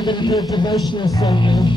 I'm going to do a devotional song